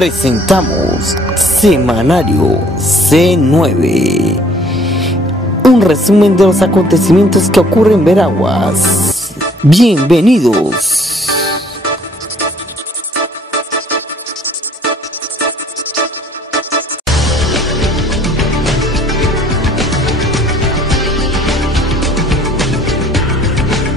presentamos Semanario C9. Un resumen de los acontecimientos que ocurren en Veraguas. Bienvenidos.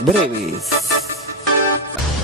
Breves.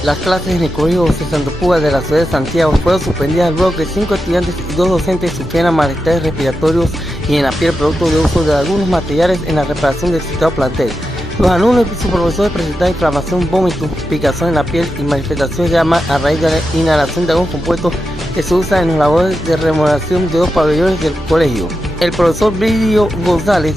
Las clases en el Colegio José Santo Puga de la ciudad de Santiago fueron suspendidas luego que cinco estudiantes y dos docentes sufrieran malestares respiratorios y en la piel producto de uso de algunos materiales en la reparación del citado plantel. Los alumnos y sus profesores presentaron inflamación, vómitos, picazón en la piel y manifestaciones de a raíz de la inhalación de algunos compuestos que se usan en los labores de remodelación de dos pabellones del colegio. El profesor Bridio González,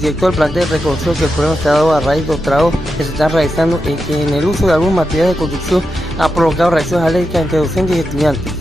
director del plantel, reconoció que el problema se ha dado a raíz de los que se están realizando y que en el uso de algunos materiales de construcción ha provocado reacciones alérgicas entre docentes y estudiantes.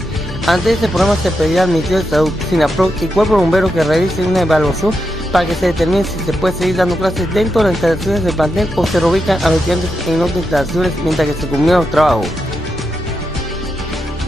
Ante este problema se pedirá al Ministerio de Salud, SINAPRO y Cuerpo de Bomberos que realicen una evaluación para que se determine si se puede seguir dando clases dentro de las instalaciones del plantel o se reubican a los estudiantes en otras instalaciones mientras que se culminan los trabajos.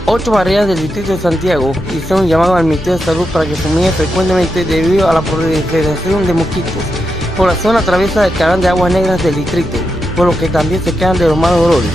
Ocho barriadas del distrito de Santiago hicieron llamado al Ministerio de Salud para que fumiguen frecuentemente debido a la proliferación de mosquitos. Por la zona atraviesa el canal de aguas negras del distrito, por lo que también se quedan de los malos olores.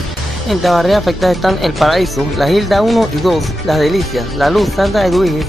Entre las barriadas afectadas están El Paraíso, La Hilda 1 y 2, Las Delicias, La Luz, Santa Edwige,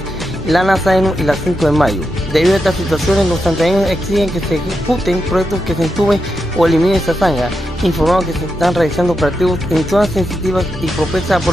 La Nazareno y la 5 de Mayo. Debido a estas situaciones, los santiagueños exigen que se ejecuten proyectos que se entuben o eliminen esa zanja, informaron que se están realizando operativos en zonas sensitivas y propensas a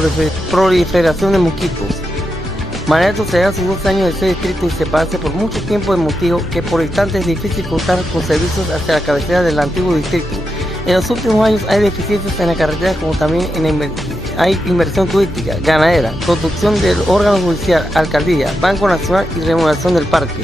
proliferación de mosquitos. Maneto se da sus dos años de ser distrito y separarse por mucho tiempo de motivo que por instante es difícil contar con servicios hacia la cabecera del antiguo distrito. En los últimos años hay deficiencias en la carretera como también en hay inversión turística, ganadera, construcción del órgano judicial, alcaldía, Banco Nacional y remodelación del parque.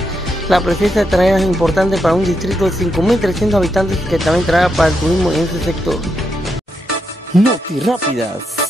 La presencia de traídas es importante para un distrito de 5.300 habitantes que también trae para el turismo en ese sector. Noti rápidas.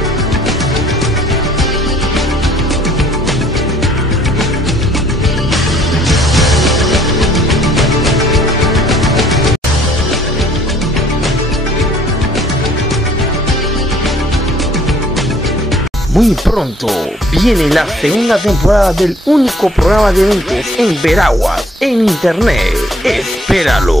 Muy pronto viene la segunda temporada del único programa de eventos en Veraguas en internet. Espéralo.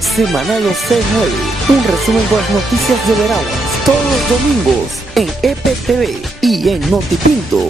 Semanario C9, un resumen de las noticias de Veraguas todos los domingos en EPTV y en Notipinto.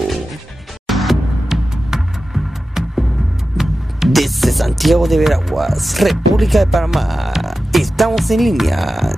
Desde Santiago de Veraguas, República de Panamá, estamos en línea.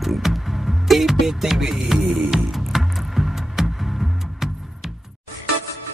EPTV.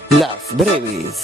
Las breves.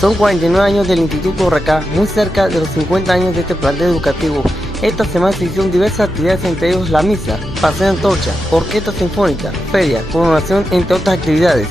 Son 49 años del Instituto Urracá, muy cerca de los 50 años de este plantel educativo. Esta semana se hicieron diversas actividades, entre ellos la misa, paseo en torcha, orquesta sinfónica, feria, coronación, entre otras actividades.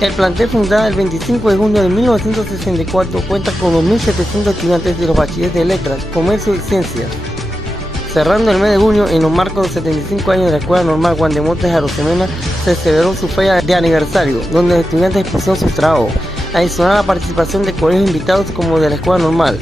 El plantel fundado el 25 de junio de 1964 cuenta con 2.700 estudiantes de los bachilleres de letras, comercio y ciencias. Cerrando el mes de junio, en los marcos de 75 años de la Escuela Normal Juan de Montes Arosemena, se celebró su feria de aniversario, donde los estudiantes expusieron sus trabajos, adicional la participación de colegios invitados como de la Escuela Normal.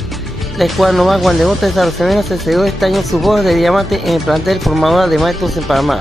La Escuela Normal Juan de Montes Arosemena se celebró este año su boda de diamante en el plantel formadora de maestros en Panamá.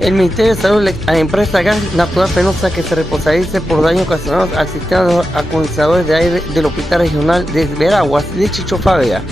El Ministerio de Salud a la empresa Gas Natural Fenosa que se responsabilice por daños ocasionados al sistema de acondicionadores de aire del Hospital Regional de Veraguas de Chicho Fábrega.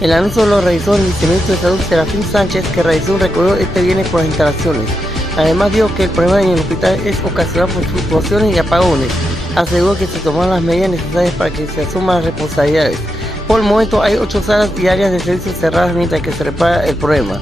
El anuncio lo realizó el viceministro de Salud Serafín Sánchez, que realizó un recorrido este viernes por las instalaciones. Además dijo que el problema en el hospital es ocasionado por fluctuaciones y apagones. Aseguró que se tomaron las medidas necesarias para que se asuman las responsabilidades. Por el momento hay ocho salas áreas de servicio cerradas mientras que se repara el problema.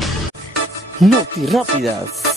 Noti rápidas.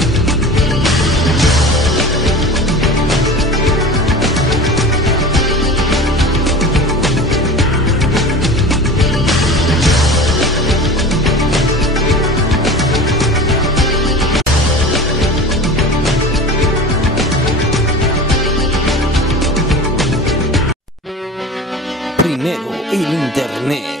el internet,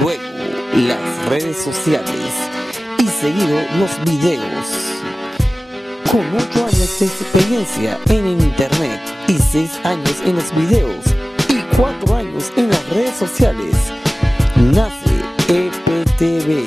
luego las redes sociales y seguido los videos. Con 8 años de experiencia en internet y 6 años en los videos y 4 años en las redes sociales, nace EPTV,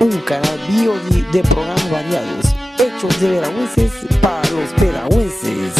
un canal bio de programas variados hechos de veragüenses para los veragüenses.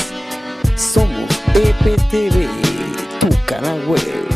Somos EPTV, tu canal web.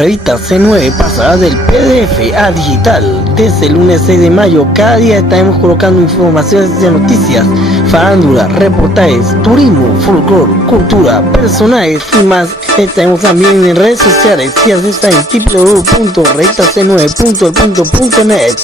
Revista C9 pasará del PDF a digital. Desde el lunes 6 de mayo, cada día estaremos colocando informaciones de noticias, farándula, reportajes, turismo, folclore, cultura, personajes y más. Estaremos también en redes sociales y está en www.revistac9.net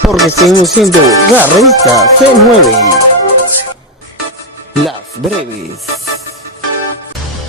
porque seguimos siendo la revista C9. Las breves.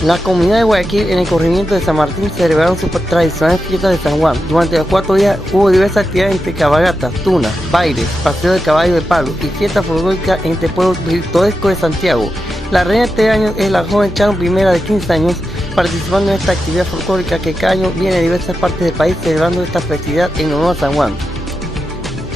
La comunidad de Guayaquil en el corrimiento de San Martín celebraron su tradicional fiesta de San Juan. Durante los cuatro días hubo diversas actividades entre cabalgatas, tunas, bailes, paseo de caballo de palo y fiesta folclórica entre pueblos pintorescos de Santiago. La reina de este año es la joven Charo Primera de 15 años, participando en esta actividad folclórica que cada año viene de diversas partes del país celebrando esta festividad en honor a San Juan.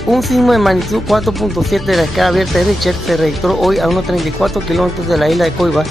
Un sismo de magnitud 4.7 de la escala abierta de Richard se registró hoy a unos 34 kilómetros de la isla de Coiba,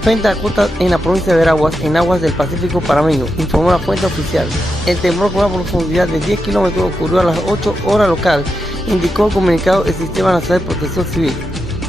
frente a la en la provincia de Veraguas, en aguas del Pacífico Parameño, informó la fuente oficial. El temblor con una profundidad de 10 kilómetros ocurrió a las 8 horas local, indicó el comunicado del Sistema Nacional de Protección Civil.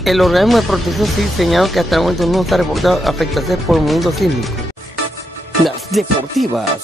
El organismo de protección civil señaló que hasta el momento no se ha reportado afectación por el movimiento sísmico. Las deportivas.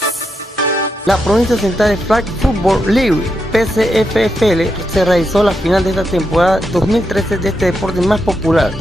La provincia central de Flag Football League, PCFFL, se realizó la final de esta temporada 2013 de este deporte más popular.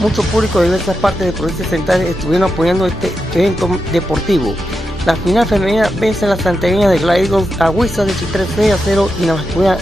Mucho público de diversas partes de provincias centrales estuvieron apoyando este evento deportivo. La final femenina vence a las santiagueñas de Gladiadores a Huiza de Chitre 6 a 0 y la masculina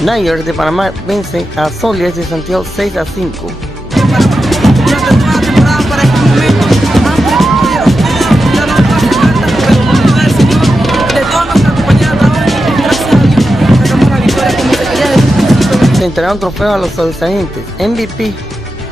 Niners de Panamá vencen a Solides de Santiago 6 a 5. se entregaron trofeos a los sobresalientes. MVP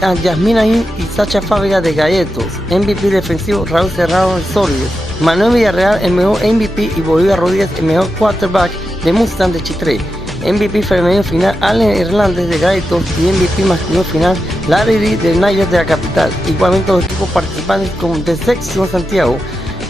a Yasmina y Sacha Fábrica de Galletos. MVP defensivo Raúl Cerrado de Sólidos. Manuel Villarreal el mejor MVP y Bolívar Rodríguez el mejor quarterback de Mustang de Chitré. MVP femenino final Allen Hernández de Galletos y MVP masculino final Larry D de Nayas de la capital. Igualmente los equipos participantes como de Sección Santiago,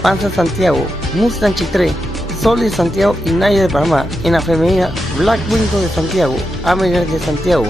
Panza Santiago, Mustang Chitré, Sol de Santiago y Naya de Panamá. En la femenina, Black Window de Santiago, Amelia de Santiago,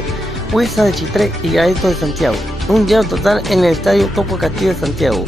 Huesa de Chitré y Gaeto de Santiago. Un lleno total en el estadio Topo Castillo de Santiago.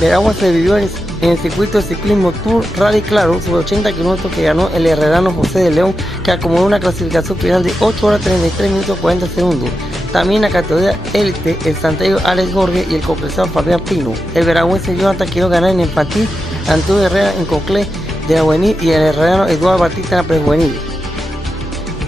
Veragua se vivió en, el circuito de ciclismo Tour Rally Claro sobre 80 kilómetros que ganó el herrerano José de León, que acomodó una clasificación final de 8 horas 33 minutos 40 segundos. También la categoría élite, el Santiago Alex Jorge y el coclesado Fabián Pino. El veragüense Jonathan quiero ganar en infantil, Antonio Herrera en Coclé de la y el herrero Eduardo Batista en la prejuvenil.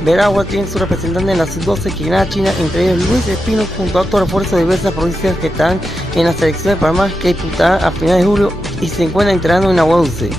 Veragua tiene su representante en la sub-12 Quinada China, entre ellos Luis Espino, junto a otros refuerzos de diversas provincias que están en la selección de Panamá que disputará a finales de julio y se encuentran entrenando en Agua Dulce.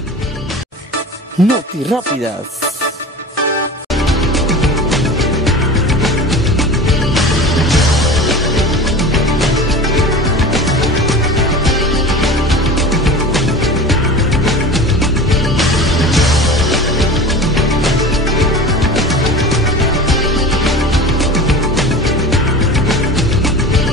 Noti Rápidas.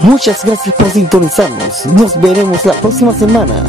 Muchas gracias por sintonizarnos. Nos veremos la próxima semana.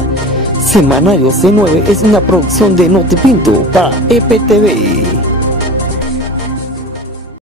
Semanario C9 es una producción de Notipinto para EPTV.